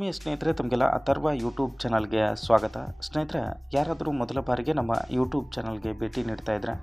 ಆತ್ಮೀಯ ಸ್ನೇಹಿತರೆ, ತಮಗೆಲ್ಲ ಅಥರ್ವ ಯೂಟ್ಯೂಬ್ ಚಾನಲ್ಗೆ ಸ್ವಾಗತ. ಸ್ನೇಹಿತರೆ, ಯಾರಾದರೂ ಮೊದಲ ಬಾರಿಗೆ ನಮ್ಮ ಯೂಟ್ಯೂಬ್ ಚಾನಲ್ಗೆ ಭೇಟಿ ನೀಡ್ತಾ ಇದ್ದರೆ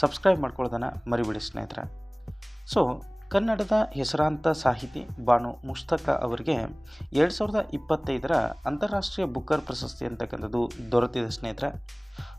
ಸಬ್ಸ್ಕ್ರೈಬ್ ಮಾಡ್ಕೊಳ್ಳೋದನ್ನು ಮರಿಬಿಡಿ ಸ್ನೇಹಿತರೆ. ಸೊ, ಕನ್ನಡದ ಹೆಸರಾಂತ ಸಾಹಿತಿ ಬಾನು ಮುಷ್ತಕ ಅವರಿಗೆ ಎರಡು ಸಾವಿರದ ಇಪ್ಪತ್ತೈದರ ಅಂತಾರಾಷ್ಟ್ರೀಯ ಬುಕ್ಕರ್ ಪ್ರಶಸ್ತಿ ಅಂತಕ್ಕಂಥದ್ದು ದೊರೆತಿದೆ ಸ್ನೇಹಿತರೆ.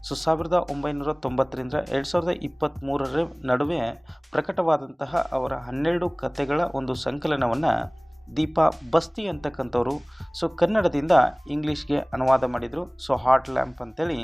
ಸೊ, ಸಾವಿರದ ಒಂಬೈನೂರ ತೊಂಬತ್ತರಿಂದ ಎರಡು ಸಾವಿರದ ಇಪ್ಪತ್ತ್ಮೂರರ ನಡುವೆ ಪ್ರಕಟವಾದಂತಹ ಅವರ ಹನ್ನೆರಡು ಕತೆಗಳ ಒಂದು ಸಂಕಲನವನ್ನು ದೀಪಾ ಬಸ್ತಿ ಅಂತಕ್ಕಂಥವ್ರು. ಸೊ ಕನ್ನಡದಿಂದ ಇಂಗ್ಲೀಷ್ಗೆ ಅನುವಾದ ಮಾಡಿದರು. ಸೊ ಹಾಟ್ ಲ್ಯಾಂಪ್ ಅಂತೇಳಿ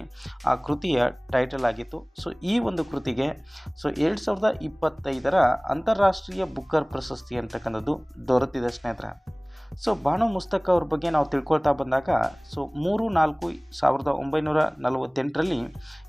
ಆ ಕೃತಿಯ ಟೈಟಲ್ ಆಗಿತ್ತು. ಸೊ ಈ ಒಂದು ಕೃತಿಗೆ ಸೊ ಎರಡು ಸಾವಿರದ ಇಪ್ಪತ್ತೈದರ ಅಂತಾರಾಷ್ಟ್ರೀಯ ಬುಕ್ಕರ್ ಪ್ರಶಸ್ತಿ ಅಂತಕ್ಕಂಥದ್ದು ದೊರೆತಿದೆ ಸ್ನೇಹಿತರೆ. ಸೊ ಬಾನು ಮುಸ್ತಕ್ ಅವ್ರ ಬಗ್ಗೆ ನಾವು ತಿಳ್ಕೊಳ್ತಾ ಬಂದಾಗ ಸೊ ಮೂರು ನಾಲ್ಕು ಸಾವಿರದ ಒಂಬೈನೂರ ನಲವತ್ತೆಂಟರಲ್ಲಿ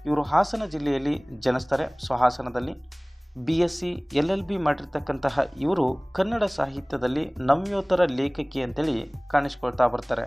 ಇವರು ಹಾಸನ ಜಿಲ್ಲೆಯಲ್ಲಿ ಜನಿಸ್ತಾರೆ. ಸೊ ಹಾಸನದಲ್ಲಿ. B S C L L B ಮಾಡಿರ್ತಕ್ಕಂತಹ ಇವರು ಕನ್ನಡ ಸಾಹಿತ್ಯದಲ್ಲಿ ನವ್ಯೋತ್ತರ ಲೇಖಕಿ ಅಂತೇಳಿ ಕಾಣಿಸ್ಕೊಳ್ತಾ ಬರ್ತಾರೆ.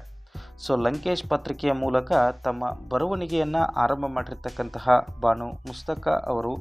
ಸೊ ಲಂಕೇಶ್ ಪತ್ರಿಕೆಯ ಮೂಲಕ ತಮ್ಮ ಬರವಣಿಗೆಯನ್ನು ಆರಂಭ ಮಾಡಿರ್ತಕ್ಕಂತಹ ಬಾನು ಮುಸ್ತಕ ಅವರು.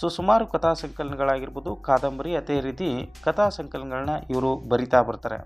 ಸೊ ಸುಮಾರು ಕಥಾ ಸಂಕಲನಗಳಾಗಿರ್ಬೋದು, ಕಾದಂಬರಿ ಅದೇ ರೀತಿ ಕಥಾ ಸಂಕಲನಗಳನ್ನ ಇವರು ಬರಿತಾ ಬರ್ತಾರೆ.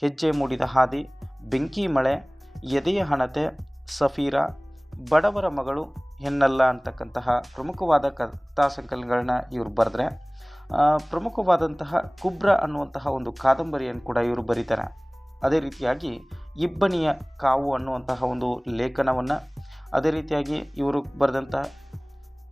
ಹೆಜ್ಜೆ ಮೂಡಿದ ಹಾದಿ, ಬೆಂಕಿ ಮಳೆ, ಎದೆಯ ಹಣತೆ, ಸಫೀರಾ, ಬಡವರ ಮಗಳು ಹೆನ್ನಲ್ಲ ಅಂತಕ್ಕಂತಹ ಪ್ರಮುಖವಾದ ಕಥಾ ಸಂಕಲನಗಳನ್ನ ಇವರು ಬರೆದ್ರೆ ಪ್ರಮುಖವಾದಂತಹ ಕುಬ್ರ ಅನ್ನುವಂತಹ ಒಂದು ಕಾದಂಬರಿಯನ್ನು ಕೂಡ ಇವರು ಬರೀತಾರೆ. ಅದೇ ರೀತಿಯಾಗಿ ಇಬ್ಬನಿಯ ಕಾವು ಅನ್ನುವಂತಹ ಒಂದು ಲೇಖನವನ್ನು ಅದೇ ರೀತಿಯಾಗಿ ಇವರು ಬರೆದಂತಹ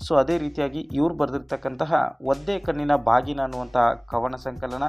ಸೊ ಅದೇ ರೀತಿಯಾಗಿ ಇವರು ಬರೆದಿರ್ತಕ್ಕಂತಹ ಒದ್ದೆ ಕಣ್ಣಿನ ಬಾಗಿನ ಅನ್ನುವಂತಹ ಕವನ ಸಂಕಲನ,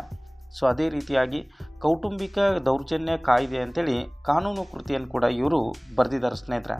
ಸೊ ಅದೇ ರೀತಿಯಾಗಿ ಕೌಟುಂಬಿಕ ದೌರ್ಜನ್ಯ ಕಾಯ್ದೆ ಅಂತೇಳಿ ಕಾನೂನು ಕೃತಿಯನ್ನು ಕೂಡ ಇವರು ಬರೆದಿದ್ದಾರೆ ಸ್ನೇಹಿತರೆ.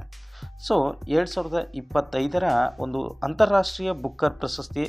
ಸೊ ಎರಡು ಸಾವಿರದ ಇಪ್ಪತ್ತೈದರ ಒಂದು ಅಂತಾರಾಷ್ಟ್ರೀಯ ಬುಕ್ಕರ್ ಪ್ರಶಸ್ತಿ,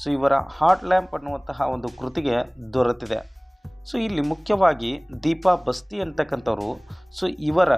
ಸೊ ಇವರ ಹಾಟ್ ಲ್ಯಾಂಪ್ ಅನ್ನುವಂತಹ ಒಂದು ಕೃತಿಗೆ ದೊರೆತಿದೆ. ಸೊ ಇಲ್ಲಿ ಮುಖ್ಯವಾಗಿ ದೀಪಾ ಬಸ್ತಿ ಅಂತಕ್ಕಂಥವ್ರು, ಸೊ ಇವರ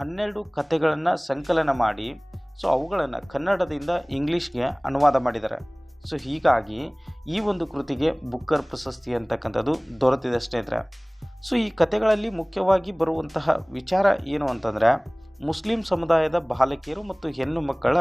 ಹನ್ನೆರಡು ಕಥೆಗಳನ್ನು ಸಂಕಲನ ಮಾಡಿ, ಸೊ ಅವುಗಳನ್ನು ಕನ್ನಡದಿಂದ ಇಂಗ್ಲೀಷ್ಗೆ ಅನುವಾದ ಮಾಡಿದ್ದಾರೆ. ಸೊ ಹೀಗಾಗಿ ಈ ಒಂದು ಕೃತಿಗೆ ಬುಕ್ಕರ್ ಪ್ರಶಸ್ತಿ ಅಂತಕ್ಕಂಥದ್ದು ದೊರೆತಿದೆ ಸ್ನೇಹಿತರೆ ಸೊ ಈ ಕಥೆಗಳಲ್ಲಿ ಮುಖ್ಯವಾಗಿ ಬರುವಂತಹ ವಿಚಾರ ಏನು ಅಂತಂದರೆ ಮುಸ್ಲಿಂ ಸಮುದಾಯದ ಬಾಲಕಿಯರು ಮತ್ತು ಹೆಣ್ಣು ಮಕ್ಕಳ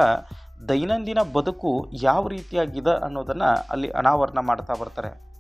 ದೈನಂದಿನ ಬದುಕು ಯಾವ ರೀತಿಯಾಗಿದೆ ಅನ್ನೋದನ್ನು ಅಲ್ಲಿ ಅನಾವರಣ ಮಾಡ್ತಾ ಬರ್ತಾರೆ.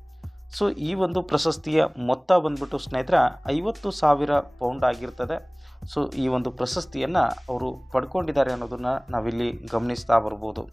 ಸೊ, ಈ ಒಂದು ಪ್ರಶಸ್ತಿಯ ಮೊತ್ತ ಬಂದ್ಬಿಟ್ಟು ಸ್ನೇಹಿತರ ಐವತ್ತು ಸಾವಿರ ಪೌಂಡ್ ಆಗಿರ್ತದೆ. ಸೊ, ಈ ಒಂದು ಪ್ರಶಸ್ತಿಯನ್ನು ಅವರು ಪಡ್ಕೊಂಡಿದ್ದಾರೆ ಅನ್ನೋದನ್ನು ನಾವಿಲ್ಲಿ ಗಮನಿಸ್ತಾ ಬರ್ಬೋದು.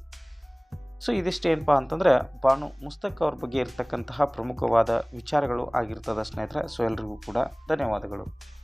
ಸೊ, ಇದಿಷ್ಟೇನಪ್ಪ ಅಂತಂದರೆ ಬಾನು ಮುಸ್ತಕ್ ಅವ್ರ ಬಗ್ಗೆ ಇರತಕ್ಕಂತಹ ಪ್ರಮುಖವಾದ ವಿಚಾರಗಳು ಆಗಿರ್ತದೆ ಸ್ನೇಹಿತರೆ. ಸೊ, ಎಲ್ರಿಗೂ ಕೂಡ ಧನ್ಯವಾದಗಳು.